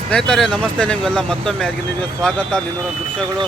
ಸ್ನೇಹಿತರೆ, ನಮಸ್ತೆ. ನಿಮಗೆಲ್ಲ ಮತ್ತೊಮ್ಮೆ ಯಾದಗಿರಿ ನಿಮಗೆ ಸ್ವಾಗತ. ನಿನ್ನೂರ ದೃಶ್ಯಗಳು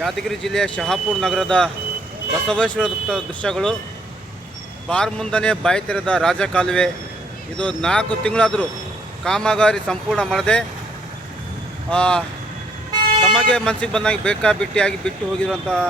ಯಾದಗಿರಿ ಜಿಲ್ಲೆಯ ಶಹಾಪುರ ನಗರದ ಬಸವೇಶ್ವರ ದೃಶ್ಯಗಳು. ಬಾರ್ ಮುಂದನೆ ಬಾಯಿ ತೆರೆದ ರಾಜ ಕಾಲುವೆ ಇದು ನಾಲ್ಕು ತಿಂಗಳಾದರೂ ಕಾಮಗಾರಿ ಸಂಪೂರ್ಣ ಮಾಡದೆ ತಮಗೆ ಮನಸ್ಸಿಗೆ ಬಂದಾಗ ಬೇಕಾಬಿಟ್ಟಿಯಾಗಿ ಬಿಟ್ಟು ಹೋಗಿರುವಂತಹ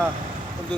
ಒಂದು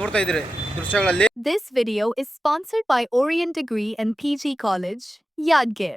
ನೋಡ್ತಾ ಇದ್ದೀರಿ ದೃಶ್ಯಗಳಲ್ಲಿ. This video is sponsored by by degree and P G college Yadgir.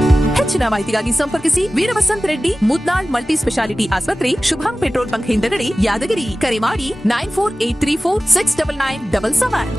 ಹೆಚ್ಚಿನ ಮಾಹಿತಿಗಾಗಿ ಸಂಪರ್ಕಿಸಿ ವೀರವಸಂತ್ ರೆಡ್ಡಿ ಮುದ್ನಾಳ್ ಮಲ್ಟಿ ಸ್ಪೆಷಾಲಿಟಿ ಆಸ್ಪತ್ರೆ, ಶುಭಂ ಪೆಟ್ರೋಲ್ ಬಂಕ್ ಹಿಂದಗಡೆ, ಯಾದಗಿರಿ. ಕರೆ ಮಾಡಿ nine four eight three four six double nine double seven.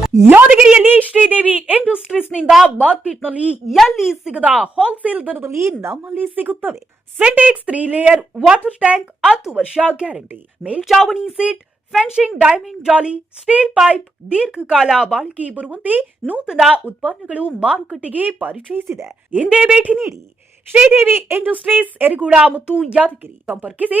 ಯಾದಗಿರಿಯಲ್ಲಿ ಶ್ರೀದೇವಿ ಇಂಡಸ್ಟ್ರೀಸ್ನಿಂದ ಮಾರ್ಕೆಟ್ನಲ್ಲಿ ಎಲ್ಲಿ ಸಿಗದ ಹೋಲ್ಸೇಲ್ ದರದಲ್ಲಿ ನಮ್ಮಲ್ಲಿ ಸಿಗುತ್ತವೆ. Sintex three layer water tank ಹತ್ತು ವರ್ಷ ಗ್ಯಾರಂಟಿ. ಮೇಲ್ಚಾವಣಿ ಸೀಟ್ ಫೆನ್ಸಿಂಗ್ ಡೈಮಂಡ್ ಜಾಲಿ, ಸ್ಟೀಲ್ ಪೈಪ್, ದೀರ್ಘಕಾಲ ಬಾಳಿಕೆ ಬರುವಂತೆ ನೂತನ ಉತ್ಪನ್ನಗಳು ಮಾರುಕಟ್ಟೆಗೆ ಪರಿಚಯಿಸಿದೆ. ಹಿಂದೆ ಭೇಟಿ ನೀಡಿ ಶ್ರೀದೇವಿ ಇಂಡಸ್ಟ್ರೀಸ್, ಎರಿಗೂಡ ಮತ್ತು ಯಾದಗಿರಿ. ಸಂಪರ್ಕಿಸಿ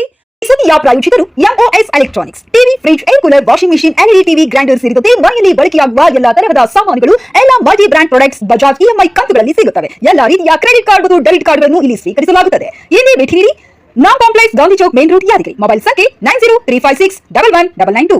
ಸುದ್ದಿಯ ಪ್ರಾಯೋಜಕರು MOS electronics TV, fridge, air cooler, washing machine LED TV grinder ಸೇರಿದಂತೆ ಮನೆಯಲ್ಲಿ ಬಳಕೆಯಾಗುವ ಎಲ್ಲಾ ತರಹದ ಸಾಮಾನುಗಳು, ಎಲ್ಲಾ multi brand products, Bajaj EMI ಕಂತುಗಳಲ್ಲಿ ಸಿಗುತ್ತವೆ. ಎಲ್ಲಾ ರೀತಿಯ ಕ್ರೆಡಿಟ್ ಕಾರ್ಡ್ ಮತ್ತು ಡೆಬಿಟ್ ಕಾರ್ಡ್ಗಳನ್ನು ಇಲ್ಲಿ ಸ್ವೀಕರಿಸಲಾಗುತ್ತದೆ. ಇಲ್ಲಿ ಭೇಟಿ ನೀಡಿ ನಾನ್ complex Gandhi Chowk main road Yadgir mobile ಸಂಖ್ಯೆ nine zero three five six double one double nine two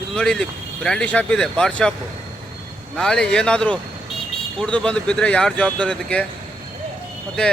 ಇದು ನೋಡಿ ಇಲ್ಲಿ ಬ್ರ್ಯಾಂಡಿ ಶಾಪ್ ಇದೆ ಬಾರ್ ಶಾಪ್ ನಾಳೆ ಏನಾದರೂ ಕುಡಿದು ಬಂದು ಬಿದ್ದರೆ ಯಾರು ಜವಾಬ್ದಾರಿ ಇದಕ್ಕೆ ಮತ್ತು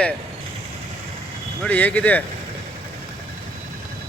ನೋಡಿ ಹೇಗಿದೆ?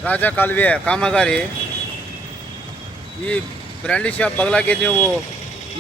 ರಾಜ ಕಾಲುವೆ, ಕಾಮಗಾರಿ. ಈ ಬ್ರ್ಯಾಂಡಿ ಶಾಪ್ ಬಗಲಾಗಿ ನೀವು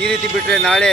ಈ ರೀತಿ ಬಿಟ್ಟರೆ ನಾಳೆ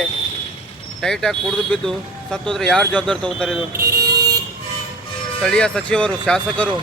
ಟೈಟಾಗಿ ಕುಡಿದು ಬಿದ್ದು ಸತ್ತೋದ್ರೆ ಯಾರು ಜವಾಬ್ದಾರಿ ತೊಗೋತಾರೆ ಇದು? ಸ್ಥಳೀಯ ಸಚಿವರು, ಶಾಸಕರು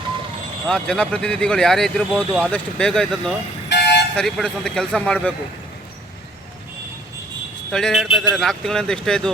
ಜನಪ್ರತಿನಿಧಿಗಳು ಯಾರೇ ಇದ್ದಿರಬಹುದು ಆದಷ್ಟು ಬೇಗ ಇದನ್ನು ಸರಿಪಡಿಸುವಂಥ ಕೆಲಸ ಮಾಡಬೇಕು. ಸ್ಥಳೀಯರು ಹೇಳ್ತಾ ಇದ್ದಾರೆ, ನಾಲ್ಕು ತಿಂಗಳಿಂದ ಇಷ್ಟೇ ಇದು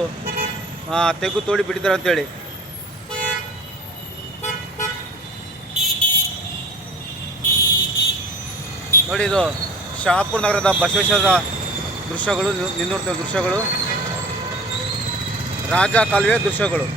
ತೆಗು ತೋಡಿ ಬಿಟ್ಟಿದ್ದಾರೆ ಅಂತೇಳಿ. ನೋಡಿ ಇದು ಶಹಾಪುರ ನಗರದ ಬಸವೇಶ್ವರ ದೃಶ್ಯಗಳು ನೀವು ದೃಶ್ಯಗಳು. ರಾಜ ಕಾಲುವೆ ದೃಶ್ಯಗಳು.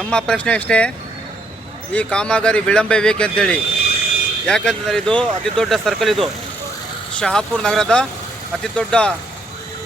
ನಮ್ಮ ಪ್ರಶ್ನೆ ಅಷ್ಟೇ ಈ ಕಾಮಗಾರಿ ವಿಳಂಬ ಬೇಕೆ ಅಂತೇಳಿ ಯಾಕಂತಂದರೆ ಇದು ಅತಿ ದೊಡ್ಡ ಸರ್ಕಲ್ ಇದು. ಶಹಾಪುರ ನಗರದ ಅತಿ ದೊಡ್ಡ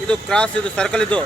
ಇದು ಕ್ರಾಸ್ ಇದು ಸರ್ಕಲ್ ಇದು.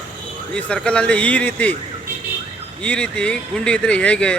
ಈ ಸರ್ಕಲ್ನಲ್ಲಿ ಈ ರೀತಿ ಈ ರೀತಿ ಗುಂಡಿ ಇದ್ದರೆ ಹೇಗೆ?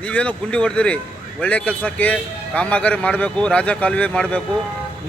ನೀವೇನೋ ಗುಂಡಿ ಹೊಡೆದಿರಿ. ಒಳ್ಳೆ ಕೆಲಸಕ್ಕೆ ಕಾಮಗಾರಿ ಮಾಡಬೇಕು, ರಾಜ ಕಾಲುವೆ ಮಾಡಬೇಕು.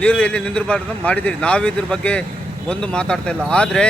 ನೀರು ಎಲ್ಲಿ ನಿಂದಿರಬಾರ್ದು ಮಾಡಿದ್ದೀರಿ ನಾವು ಇದ್ರ ಬಗ್ಗೆ ಒಂದು ಮಾತಾಡ್ತಾ ಇಲ್ಲ. ಆದರೆ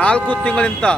ನಾಲ್ಕು ತಿಂಗಳಿಂದ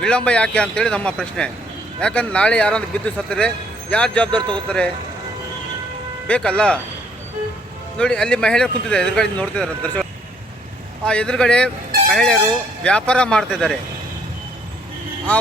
ವಿಳಂಬ ಯಾಕೆ ಅಂತೇಳಿ ನಮ್ಮ ಪ್ರಶ್ನೆ. ಯಾಕಂದ್ರೆ ನಾಳೆ ಯಾರಾದ್ರೂ ಬಿದ್ದು ಸತ್ತರೆ, ಯಾರು ಜವಾಬ್ದಾರಿ ತಗೋತಾರೆ? ಬೇಕಲ್ಲ? ನೋಡಿ, ಅಲ್ಲಿ ಮಹಿಳೆಯರು ಕುಂತಿದ್ದಾರೆ, ಎದುರುಗಡೆ ನೋಡ್ತಿದ್ದಾರೆ ದರ್ಶನ ಆ ಎದುರುಗಡೆ ಮಹಿಳೆಯರು ವ್ಯಾಪಾರ ಮಾಡ್ತಿದ್ದಾರೆ ಆ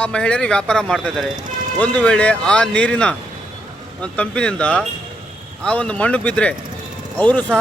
ಆ ಮಹಿಳೆಯರು ವ್ಯಾಪಾರ ಮಾಡ್ತಾಯಿದ್ದಾರೆ ಒಂದು ವೇಳೆ ಆ ನೀರಿನ ಒಂದು ತಂಪಿನಿಂದ ಆ ಒಂದು ಮಣ್ಣು ಬಿದ್ದರೆ ಅವರು ಸಹ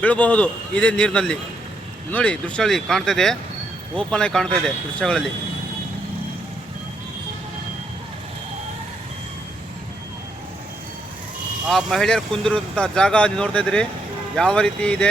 ಬೀಳಬಹುದು ಇದೇ ನೀರಿನಲ್ಲಿ. ನೋಡಿ ದೃಶ್ಯದಲ್ಲಿ ಕಾಣ್ತಾ ಇದೆ. ಓಪನ್ ಆಗಿ ಕಾಣ್ತಾ ಇದೆ ದೃಶ್ಯಗಳಲ್ಲಿ. ಆ ಮಹಿಳೆಯರು ಕುಂದಿರುವಂಥ ಜಾಗ ನೋಡ್ತಾ ಇದ್ದೀರಿ. ಯಾವ ರೀತಿ ಇದೆ?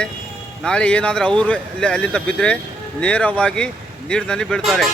ನಾಳೆ ಏನಾದರೂ ಅವರು ಅಲ್ಲಿ ಅಲ್ಲಿಂದ ಬಿದ್ದರೆ ನೇರವಾಗಿ ನೀರಿನಲ್ಲಿ ಬೀಳ್ತಾರೆ.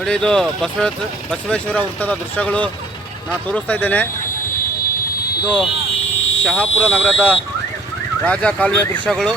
ನೋಡಿ ಇದು ಬಸವ ಬಸವೇಶ್ವರ ವೃತ್ತದ ದೃಶ್ಯಗಳು ನಾನು ತೋರಿಸ್ತಾ ಇದ್ದೇನೆ. ಇದು ಶಹಾಪುರ ನಗರದ ರಾಜ ಕಾಲುವೆ ದೃಶ್ಯಗಳು.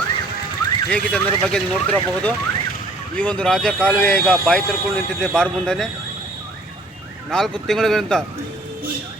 ಹೇಗಿದೆ ಅನ್ನೋದ್ರ ಬಗ್ಗೆ ನೀವು ನೋಡ್ತಿರಬಹುದು. ಈ ಒಂದು ರಾಜ ಕಾಲುವೆ ಈಗ ಬಾಯಿ ತರ್ಕೊಂಡು ನಿಂತಿದೆ ಬಾರ್ ಮುಂದೆ ನಾಲ್ಕು ತಿಂಗಳಿಗಿಂತ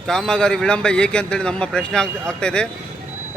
ಕಾಮಗಾರಿ ವಿಳಂಬ ಏಕೆ ಅಂತೇಳಿ ನಮ್ಮ ಪ್ರಶ್ನೆ ಆಗ್ ಆಗ್ತಾ ಇದೆ.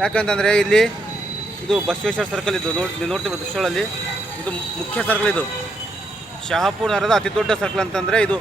ಯಾಕಂತಂದರೆ ಇಲ್ಲಿ ಇದು ಬಸವೇಶ್ವರ ಸರ್ಕಲ್ ಇದು ನೋಡಿ ನೀವು ನೋಡ್ತಿರೋ ದೃಶ್ಯಗಳಲ್ಲಿ ಇದು ಮುಖ್ಯ ಸರ್ಕಲ್ ಇದು. ಶಹಾಪುರ ನಗರದ ಅತಿ ದೊಡ್ಡ ಸರ್ಕಲ್ ಅಂತಂದರೆ ಇದು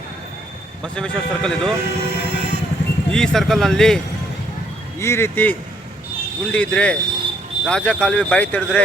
ಬಸವೇಶ್ವರ ಸರ್ಕಲ್ ಇದು. ಈ ಸರ್ಕಲ್ನಲ್ಲಿ ಈ ರೀತಿ ಗುಂಡಿ ಇದ್ದರೆ ರಾಜ ಕಾಲುವೆ ಬಾಯಿ ತೆರೆದ್ರೆ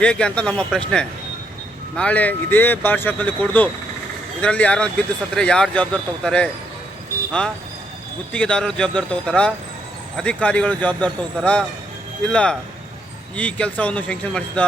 ಹೇಗೆ ಅಂತ ನಮ್ಮ ಪ್ರಶ್ನೆ. ನಾಳೆ ಇದೇ ಬಾರ್ ಶಾಪ್ನಲ್ಲಿ ಕುಡಿದು ಇದರಲ್ಲಿ ಯಾರನ್ನ ಬಿದ್ದು ಸತ್ತರೆ ಯಾರು ಜವಾಬ್ದಾರಿ ತಗೋತಾರೆ? ಹಾಂ ಗುತ್ತಿಗೆದಾರರು ಜವಾಬ್ದಾರಿ ತಗೋತಾರಾ? ಅಧಿಕಾರಿಗಳು ಜವಾಬ್ದಾರಿ ತಗೋತಾರಾ? ಇಲ್ಲ, ಈ ಕೆಲಸವನ್ನು ಶಂಕ್ಷನ್ ಮಾಡಿಸಿದ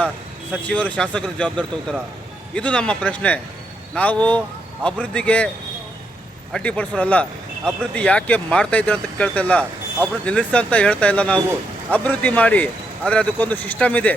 ಸಚಿವರು, ಶಾಸಕರು ಜವಾಬ್ದಾರಿ ತಗೋತಾರ? ಇದು ನಮ್ಮ ಪ್ರಶ್ನೆ. ನಾವು ಅಭಿವೃದ್ಧಿಗೆ ಅಡ್ಡಿಪಡಿಸೋರಲ್ಲ. ಅಭಿವೃದ್ಧಿ ಯಾಕೆ ಮಾಡ್ತಾ ಇದ್ದೀರ ಅಂತ ಕೇಳ್ತಾ ಇಲ್ಲ. ಅಭಿವೃದ್ಧಿ ನಿಲ್ಲಿಸ ಅಂತ ಹೇಳ್ತಾ ಇಲ್ಲ ನಾವು. ಅಭಿವೃದ್ಧಿ ಮಾಡಿ, ಆದರೆ ಅದಕ್ಕೊಂದು ಸಿಸ್ಟಮ್ ಇದೆ.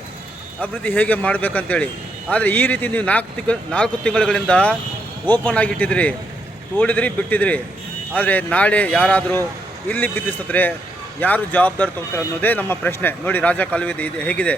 ಅಭಿವೃದ್ಧಿ ಹೇಗೆ ಮಾಡಬೇಕಂತೇಳಿ. ಆದರೆ ಈ ರೀತಿ ನೀವು ನಾಲ್ಕು ತಿಂಗಳು ನಾಲ್ಕು ತಿಂಗಳುಗಳಿಂದ ಓಪನ್ ಆಗಿ ಇಟ್ಟಿದ್ರಿ ತೋಡಿದ್ರಿ, ಬಿಟ್ಟಿದ್ರಿ. ಆದರೆ ನಾಳೆ ಯಾರಾದರೂ ಇಲ್ಲಿ ಬಿದ್ದಿಸ್ತದ್ರೆ ಯಾರು ಜವಾಬ್ದಾರಿ ತಗೋತಾರೆ ಅನ್ನೋದೇ ನಮ್ಮ ಪ್ರಶ್ನೆ. ನೋಡಿ, ರಾಜ ಕಾಲುವೆ ಇದೆ ಇದೆ, ಹೇಗಿದೆ.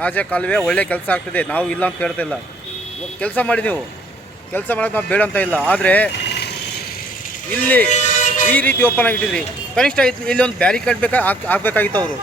ರಾಜ ಕಾಲುವೆ ಒಳ್ಳೆ ಕೆಲಸ ಆಗ್ತಿದೆ. ನಾವು ಇಲ್ಲ ಅಂತ ಹೇಳ್ತಾ ಇಲ್ಲ. ಕೆಲಸ ಮಾಡಿ ನೀವು. ಕೆಲಸ ಮಾಡೋದು ನಾವು ಬೇಡ ಅಂತ ಇಲ್ಲ. ಆದರೆ ಇಲ್ಲಿ ಈ ರೀತಿ ಓಪನ್ ಆಗಿಟ್ಟಿದ್ರಿ ಕನಿಷ್ಠ ಇಲ್ಲಿ ಒಂದು ಬ್ಯಾರಿಕೇಡ್ ಬೇಕಾ ಹಾಕ್ ಹಾಕ್ಬೇಕಾಗಿತ್ತು ಅವರು.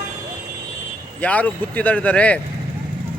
ಯಾರು ಗುತ್ತಿದಾರಿದ್ದಾರೆ,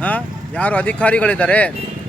ಹಾಂ? ಯಾರು ಅಧಿಕಾರಿಗಳಿದ್ದಾರೆ,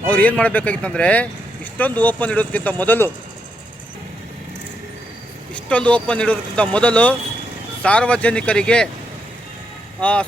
ಅವ್ರು ಏನು ಮಾಡಬೇಕಾಗಿತ್ತಂದರೆ ಇಷ್ಟೊಂದು ಓಪನ್ ಇಡೋದಕ್ಕಿಂತ ಮೊದಲು ಇಷ್ಟೊಂದು ಓಪನ್ ಇಡೋದಕ್ಕಿಂತ ಮೊದಲು ಸಾರ್ವಜನಿಕರಿಗೆ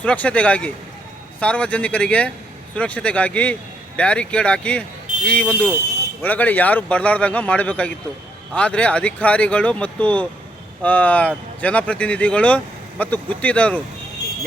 ಸುರಕ್ಷತೆಗಾಗಿ ಸಾರ್ವಜನಿಕರಿಗೆ ಸುರಕ್ಷತೆಗಾಗಿ ಬ್ಯಾರಿಕೇಡ್ ಹಾಕಿ ಈ ಒಂದು ಒಳಗಡೆ ಯಾರು ಬರಲಾರ್ದಂಗೆ ಮಾಡಬೇಕಾಗಿತ್ತು. ಆದರೆ ಅಧಿಕಾರಿಗಳು ಮತ್ತು ಜನಪ್ರತಿನಿಧಿಗಳು ಮತ್ತು ಗುತ್ತಿದಾರರು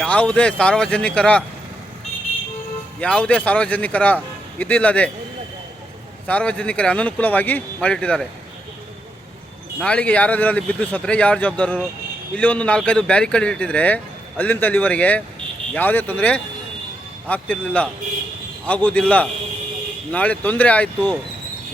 ಯಾವುದೇ ಸಾರ್ವಜನಿಕರ ಯಾವುದೇ ಸಾರ್ವಜನಿಕರ ಇದಿಲ್ಲದೆ ಸಾರ್ವಜನಿಕರ ಅನನುಕೂಲವಾಗಿ ಮಾಡಿಟ್ಟಿದ್ದಾರೆ. ನಾಳೆಗೆ ಯಾರಾದ್ರಲ್ಲಿ ಬಿದ್ದು ಸತ್ತರೆ ಯಾರು ಜವಾಬ್ದಾರರು? ಇಲ್ಲಿ ಒಂದು ನಾಲ್ಕೈದು ಬ್ಯಾರಿಕೇಡ್ ಇಟ್ಟಿದ್ರೆ ಅಲ್ಲಿಂದ ಅಲ್ಲಿವರೆಗೆ ಯಾವುದೇ ತೊಂದರೆ ಆಗ್ತಿರಲಿಲ್ಲ, ಆಗುವುದಿಲ್ಲ. ನಾಳೆ ತೊಂದರೆ ಆಯಿತು.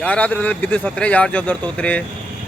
ಯಾರಾದರೂ ಅದರಲ್ಲಿ ಬಿದ್ದು ಸತ್ತರೆ, ಯಾರು ಜವಾಬ್ದಾರಿ ತಗೋತೀರಿ?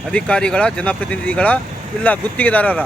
ಅಧಿಕಾರಿಗಳ, ಜನಪ್ರತಿನಿಧಿಗಳ ಇಲ್ಲ ಗುತ್ತಿಗೆದಾರರ?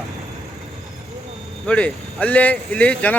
ನೋಡಿ, ಅಲ್ಲೇ ಇಲ್ಲಿ ಜನ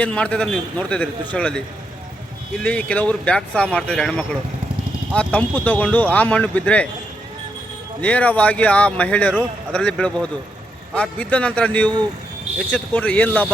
ಏನು ಮಾಡ್ತಿದ್ದಾರೆ ನೀವು ನೋಡ್ತಾ ಇದ್ದೀರಿ ದೃಶ್ಯಗಳಲ್ಲಿ? ಇಲ್ಲಿ ಕೆಲವರು ಬ್ಯಾಗ್ ಸಹ ಮಾಡ್ತಾಯಿದ್ದಾರೆ ಹೆಣ್ಮಕ್ಳು. ಆ ತಂಪು ತಗೊಂಡು ಆ ಮಣ್ಣು ಬಿದ್ದರೆ ನೇರವಾಗಿ ಆ ಮಹಿಳೆಯರು ಅದರಲ್ಲಿ ಬೀಳಬಹುದು. ಆ ಬಿದ್ದ ನಂತರ ನೀವು ಎಚ್ಚೆತ್ತುಕೊಂಡ್ರೆ ಏನು ಲಾಭ?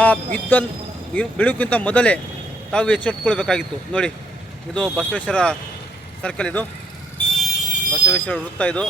ಆ ಬಿದ್ದ ಬೀಳೋಕ್ಕಿಂತ ಮೊದಲೇ ತಾವು ಎಚ್ಚೆತ್ತುಕೊಳ್ಬೇಕಾಗಿತ್ತು. ನೋಡಿ ಇದು ಬಸವೇಶ್ವರ ಸರ್ಕಲ್ ಇದು. ಬಸವೇಶ್ವರ ವೃತ್ತ ಇದು.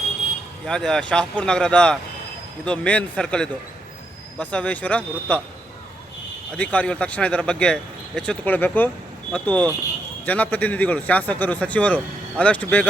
ಯಾವ್ದು ಶಾಹಪುರ ನಗರದ ಇದು ಮೇನ್ ಸರ್ಕಲ್ ಇದು. ಬಸವೇಶ್ವರ ವೃತ್ತ. ಅಧಿಕಾರಿಗಳು ತಕ್ಷಣ ಇದರ ಬಗ್ಗೆ ಎಚ್ಚೆತ್ತುಕೊಳ್ಳಬೇಕು ಮತ್ತು ಜನಪ್ರತಿನಿಧಿಗಳು, ಶಾಸಕರು, ಸಚಿವರು ಆದಷ್ಟು ಬೇಗ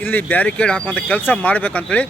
ಇಲ್ಲಿ ಬ್ಯಾರಿಕೇಡ್ ಹಾಕುವಂಥ ಕೆಲಸ ಮಾಡಬೇಕಂತೇಳಿ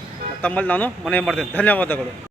ತಮ್ಮಲ್ಲಿ ನಾನು ಮನವಿ ಮಾಡ್ತೇನೆ. ಧನ್ಯವಾದಗಳು.